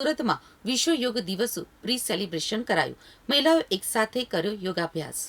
સુરતમાં વિશ્વ યોગ દિવસ પ્રી સેલિબ્રેશન કરાયું. મહિલાઓ એકસાથે કર્યો યોગાભ્યાસ.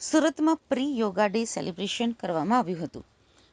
સુરતમાં પ્રી યોગા ડે સેલિબ્રેશન કરવામાં આવ્યું હતું.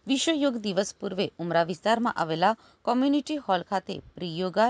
વિશ્વ યોગ દિવસ પૂર્વે ઉમરા વિસ્તારમાં આવેલા કોમ્યુનિટી હોલ ખાતે પ્રી યોગા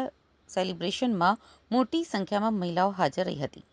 સેલિબ્રેશનમાં મોટી સંખ્યામાં મહિલાઓ હાજર રહી હતી.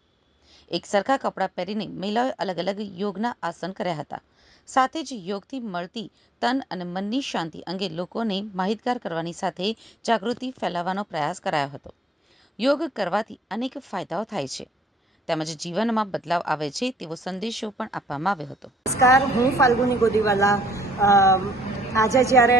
એક સરખા કપડાં પહેરીને મહિલાઓએ અલગ અલગ યોગના આસન કર્યા હતા. સાથે જ યોગથી મળતી તન અને મનની શાંતિ અંગે લોકોને માહિતગાર કરવાની સાથે જાગૃતિ ફેલાવવાનો પ્રયાસ કરાયો હતો. યોગ કરવાથી અનેક ફાયદાઓ થાય છે. તેમજ જીવનમાં બદલાવ આવે છે તેવો સંદેશો પણ આપવામાં આવ્યો હતો. નમસ્કાર, હું ફાલ્ગુની ગોદીવાલા આજે જ્યારે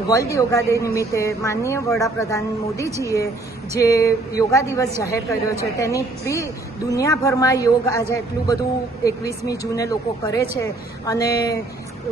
વર્લ્ડ યોગા ડે નિમિત્તે માનનીય વડાપ્રધાન મોદીજીએ જે યોગા દિવસ જાહેર કર્યો છે, તેની પ્રી દુનિયાભરમાં યોગ આજે એટલું બધું એકવીસમી જૂને લોકો કરે છે અને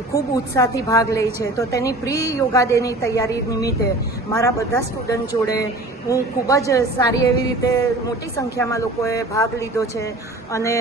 ખૂબ ઉત્સાહથી ભાગ લે છે. તો તેની પ્રી યોગા ડેની તૈયારી નિમિત્તે મારા બધા સ્ટુડન્ટ જોડે હું ખૂબ જ સારી એવી રીતે મોટી સંખ્યામાં લોકોએ ભાગ લીધો છે અને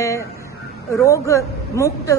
રોગ મુક્ત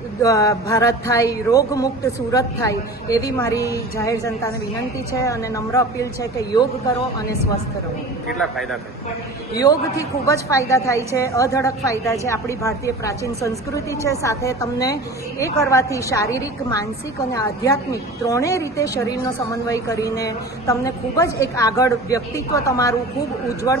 ભારત થાય રોગમુક્ત સુરત થાય એવી મારી જાહેર જનતાને વિનંતી છે અને નમ્ર અપીલ છે કે યોગ કરો અને સ્વસ્થ રહો. કેટલા ફાયદા થાય? યોગથી ખૂબ જ ફાયદા થાય છે અધડક ફાયદા છે આપણી ભારતીય પ્રાચીન સંસ્કૃતિ છે. સાથે તમને એ કરવાથી શારીરિક માનસિક અને આધ્યાત્મિક ત્રણેય રીતે શરીરનો સમન્વય કરીને તમને ખૂબ જ એક આગળ વ્યક્તિત્વ તમારું ખૂબ ઉજ્જવળ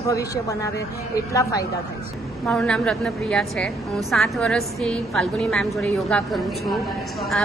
ભવિષ્ય બનાવે એટલા ફાયદા થાય છે. મારું નામ રત્નપ્રિયા છે. હું સાત વર્ષથી ફાલ્ગુની મેમ જોડે યોગા કરું છું.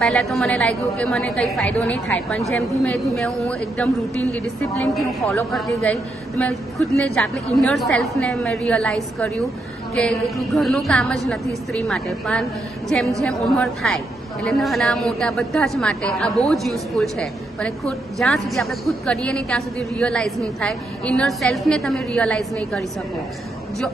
પહેલાં તો મને લાગ્યું કે મને કંઈ ફાયદો નહીં થાય, પણ જેમ ધીમે ધીમે હું એકદમ રૂટીનલી ડિસિપ્લિનથી હું ફોલો કરતી ગઈ. તો મેં ખુદને જાતે ઇનર સેલ્ફને મેં રિયલાઇઝ કર્યું કે એટલું ઘરનું કામ જ નથી સ્ત્રી માટે, પણ જેમ જેમ ઉંમર થાય, એટલે નાના મોટા બધા જ માટે આ બહુ જ યુઝફુલ છે. અને ખુદ, જ્યાં સુધી આપણે ખુદ કરીએ નહીં, ત્યાં સુધી રિયલાઇઝ નહીં થાય. ઇનર સેલ્ફને તમે રિયલાઇઝ નહીં કરી શકો.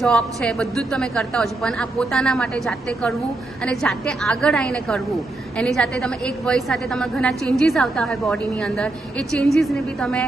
જોબ છે, બધું જ તમે કરતા હો છો, પણ આ પોતાના માટે જાતે કરવું અને જાતે આગળ આવીને કરવું, એની જાતે તમે એક વય સાથે તમારા ઘણા ચેન્જીસ આવતા હોય બોડીની અંદર, એ ચેન્જીસને બી તમે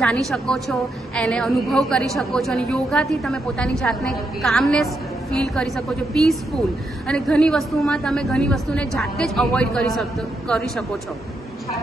જાણી શકો છો, એને અનુભવ કરી શકો છો, અને યોગાથી તમે પોતાની જાતને કામનેસ ફીલ કરી શકો છો પીસફુલ અને ઘણી વસ્તુમાં તમે ઘણી વસ્તુને જાતે જ અવોઇડ કરી શકતો કરી શકો છો.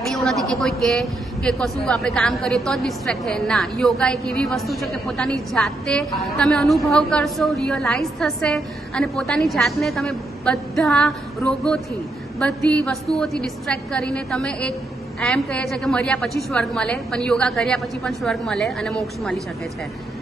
એવું નથી કે કોઈ કે કે કશું આપણે કામ કરીએ તો જ ડિસ્ટ્રેક્ટ થાય ના, યોગા એક એવી વસ્તુ છે કે પોતાની જાતે તમે અનુભવ કરશો રિયલાઇઝ થશે અને પોતાની જાતને તમે બધા રોગોથી, બધી વસ્તુઓથી ડિસ્ટ્રેક્ટ કરીને તમે એક એમ કહે છે કે મર્યા પછી સ્વર્ગ મળે, પણ યોગા કર્યા પછી પણ સ્વર્ગ મળે અને મોક્ષ મળી શકે છે.